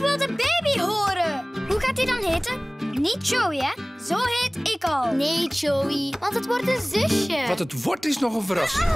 wil de baby horen. Hoe gaat hij dan heten? Niet Joey, hè? Zo heet ik al. Nee, Joey, want het wordt een zusje. Wat het wordt is nog een verrassing.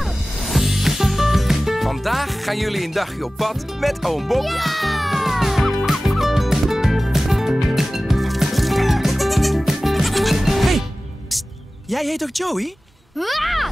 Vandaag gaan jullie een dagje op pad met oom Bob. Hey, pst, jij heet toch Joey? Waa!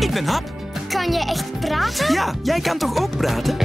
Ik ben Hap. Kan je echt praten? Ja, jij kan toch ook praten?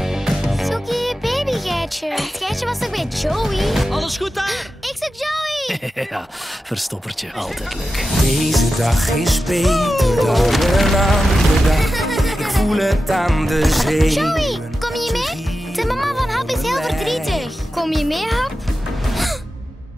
Het geitje was toch bij Joey? Alles goed daar? Ik zoek Joey! Ja, verstoppertje. Altijd leuk. Deze dag is beter dan een andere dag. Ik voel het aan de zee. Joey, kom je mee? De mama van Hap is heel verdrietig. Kom je mee, Hap?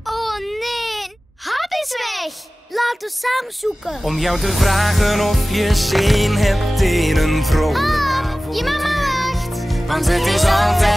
Oh nee, Hap is weg. Laten we samen zoeken. Om jou te vragen of je zin hebt in een vrolijk Hap, je mama wacht. Want het is altijd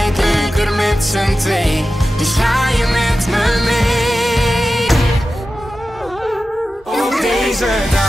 z'n twee. Dus ga je met me mee. Op deze dag